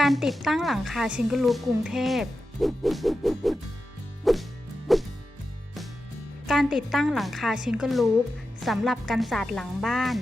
การติดตั้งหลังคาชิงเกิลลูปกรุงเทพ การติดตั้งหลังคาชิงเกิลลูปสำหรับกันศาสตร์หลังบ้าน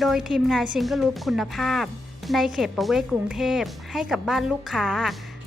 โดยทีมงานชิงเกิลลูปคุณภาพ ในเขตประเวศกรุงเทพให้กับบ้านลูกค้า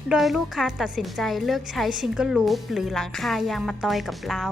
โดยลูกค้าตัดสินใจเลือกใช้ชิงเกิลลูปหรือหลังคายางมาตอยกับเรา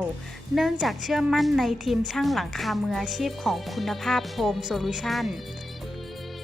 เนื่องจากเชื่อมั่นในทีมช่างหลังคามืออาชีพของคุณภาพโฮมโซลูชัน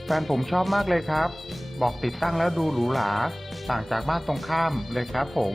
แฟนผมชอบมากเลยครับ บอกติดตั้งแล้วดูหรูหรา ต่างจากบ้านตรงข้ามเลยครับผม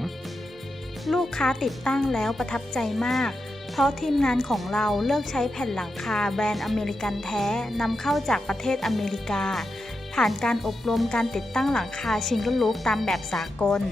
ลูกค้าติดตั้งแล้วประทับใจมาก เพราะทีมงานของเราเลือกใช้แผ่นหลังคาแบรนด์อเมริกันแท้นำเข้าจากประเทศอเมริกา ผ่านการอบรมการติดตั้งหลังคาชิงเกิลลูปตามแบบสากล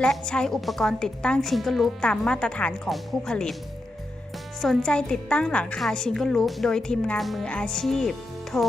และใช้อุปกรณ์ติดตั้งชิงเกิลลูปตามมาตรฐานของผู้ผลิต สนใจติดตั้งหลังคาชิงเกิลลูปโดยทีมงานมืออาชีพ โทร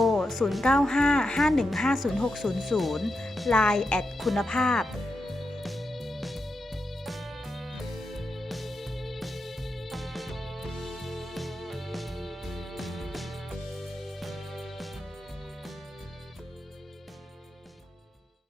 0955150600 Line แอดคุณภาพ